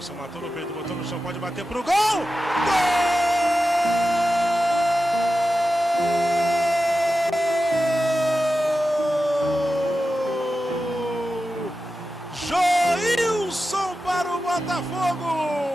Joilson matou no peito, botou no chão, pode bater pro gol! Gol! Joilson para o Botafogo!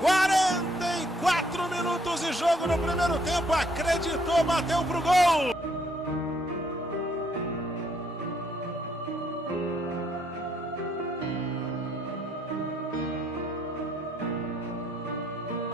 44 minutos de jogo no primeiro tempo, acreditou, bateu pro gol!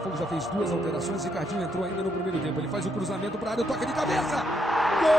Fogo já fez duas alterações. Ricardinho entrou ainda no primeiro tempo. Ele faz o cruzamento para a área, toca de cabeça. Gol!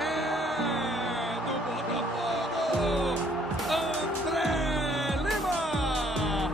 É do Botafogo. André Lima.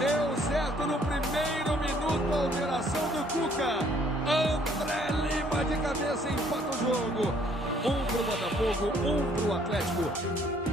Deu certo no primeiro minuto a alteração do Cuca. André Lima de cabeça empata o jogo. Um pro Botafogo, um pro Atlético.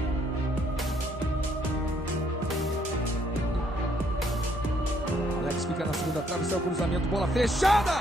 Alex fica na segunda trave, sai o cruzamento, bola fechada!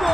Gol!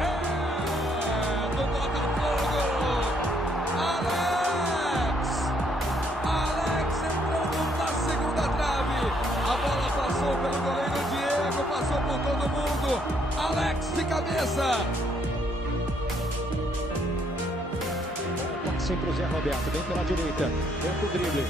É do Botafogo! Alex! Alex entrando na segunda trave. A bola passou pelo goleiro Diego, passou por todo mundo. Alex de cabeça. Sempre o Zé Roberto, bem pela direita, tenta o drible.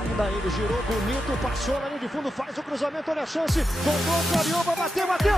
Ainda ele girou bonito, passou na linha de fundo, faz o cruzamento, olha a chance. Voltou, clareou, vai bater, bateu!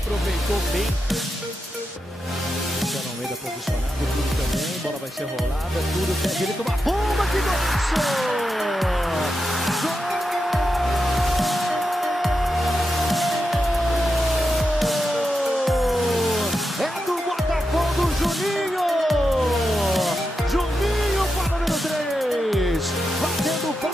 aproveitou bem. Luciano Almeida posicionado, tudo também, bola vai ser rolada, tudo pé direito,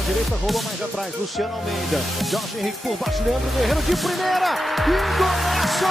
perna direita, rolou mais atrás, Luciano Almeida. Jorge Henrique por baixo, Leandro Guerreiro de primeira. E golaço!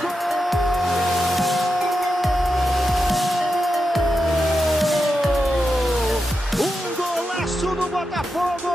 Gol! Um golaço do Botafogo!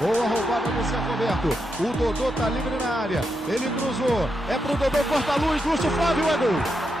Boa roubada do Zé Roberto. O Dodô tá livre na área. Ele cruzou. É pro Dodô, corta a luz. Lúcio Flávio é gol.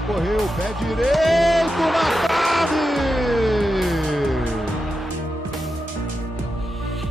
Ele correu, pé direito na trave!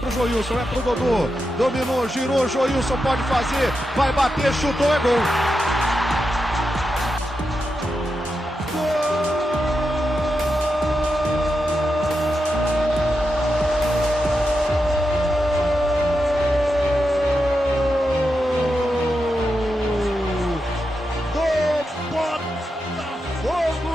Pro Joilson, é pro Dodô. Dominou, girou, Joilson pode fazer. Vai bater, chutou, é gol.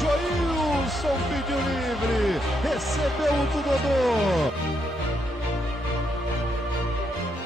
Joilson pediu livre, recebeu o do Dodô.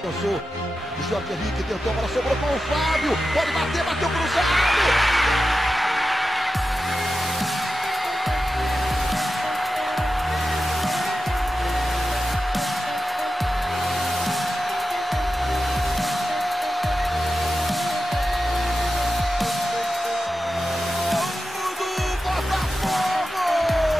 Pensou, o Henrique tentou, a bola sobrou com o Fábio, pode bater, bateu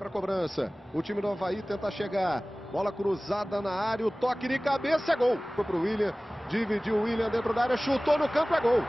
para a cobrança. O time do Havaí tenta chegar. Bola cruzada na área, o toque de cabeça é gol. Foi pro William, dividiu o William dentro da área, chutou no campo, é gol.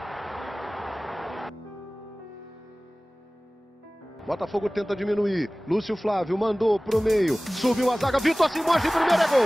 Botafogo tenta diminuir. Lúcio Flávio mandou pro meio. Subiu a zaga. Vitor Simões de primeira é gol.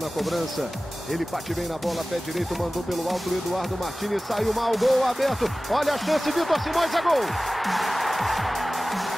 Na cobrança. Ele bate bem na bola, pé direito, mandou pelo alto Eduardo Martins. Saiu mal, gol aberto. Olha a chance, Vitor Simões é gol.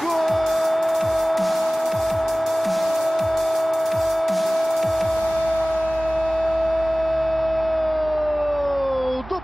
Gol do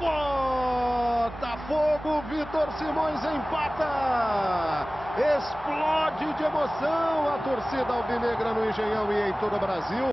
Botafogo, Vitor Simões empata. Explode de emoção a torcida alvinegra no Engenhão e em todo o Brasil.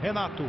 Renato.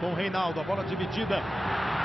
Com o Reinaldo, a bola dividida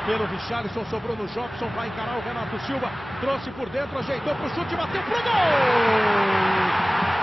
pelo Richarlison, sobrou no Jobson, vai encarar o Renato Silva, trouxe por dentro, ajeitou pro chute, bateu pro gol!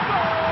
Gol!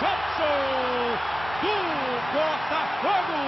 Jobson do Botafogo!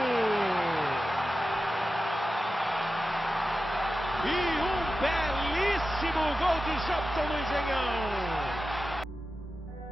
E um belíssimo gol de Jobson no Engenhão!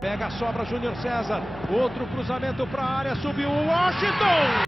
Pega a sobra Júnior César. Outro cruzamento para a área. Subiu o Washington.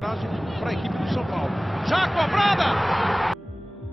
Para a equipe do São Paulo. Já cobrada.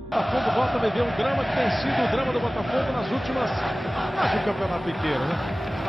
Botafogo volta a viver um drama que tem sido o drama do Botafogo nas últimas. Mas o campeonato inteiro, né?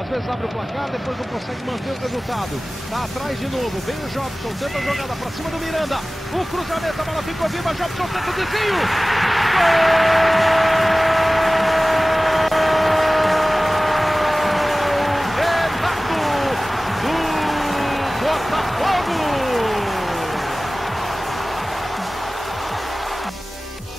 Às vezes abre o placar, depois não consegue manter o resultado. Tá atrás de novo. Vem o Jobson, tenta a jogada para cima do Miranda. O cruzamento, a bola ficou viva. Jobson tenta o desvio. Gol!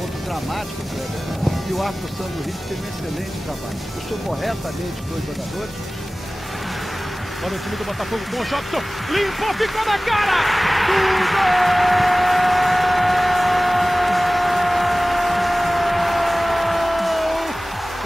Ponto dramático, Kleber. E o árbitro Sandro Rico fez um excelente trabalho. Puxou corretamente dois jogadores. Olha o time do Botafogo com o Jobson. Limpou, ficou na cara! Do gol!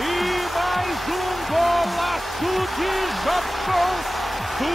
E mais um golaço de Jobson do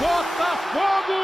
Botafogo!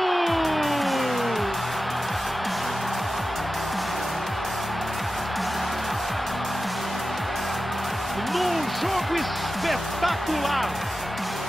Jogo espetacular.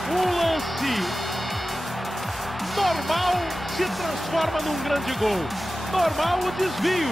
Um lance normal se transforma num grande gol. Normal o desvio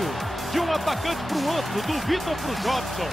de um atacante para o outro, do Vitor para o Jobson.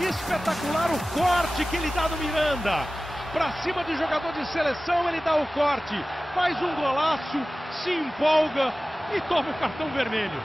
Espetacular o corte que ele dá no Miranda. Para cima de jogador de seleção, ele dá o corte. Faz um golaço, se empolga e toma o cartão vermelho.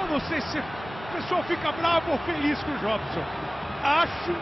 Eu não sei se o pessoal fica bravo ou feliz com o Jobson. Acho,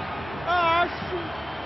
acho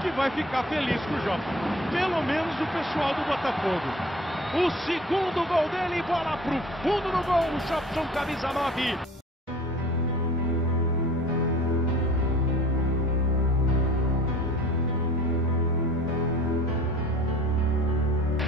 que vai ficar feliz com o Jobson. Pelo menos o pessoal do Botafogo. O segundo gol dele, bola pro fundo do gol, o Jobson, camisa 9.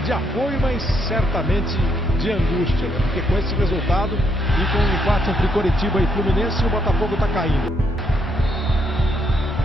De apoio, mas certamente de angústia, né? porque com esse resultado e com o empate entre Coritiba e Fluminense, o Botafogo está caindo.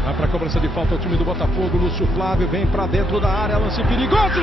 Vai para a cobrança de falta o time do Botafogo. Lúcio Flávio vem para dentro da área. Lance perigoso.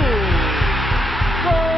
Gol!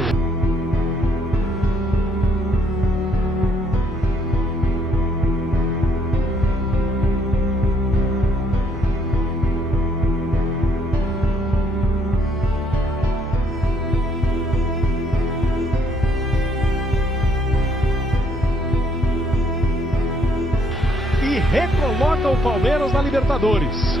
Recoloca o Palmeiras na Libertadores.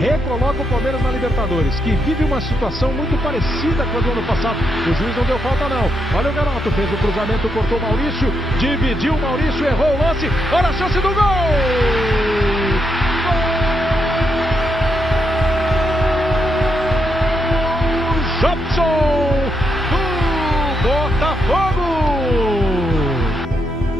Recoloca o Palmeiras na Libertadores, que vive uma situação muito parecida com a do ano passado. O juiz não deu falta, não. Olha o garoto, fez o cruzamento, cortou o Maurício, dividiu o Maurício, errou o lance. Olha a chance do gol!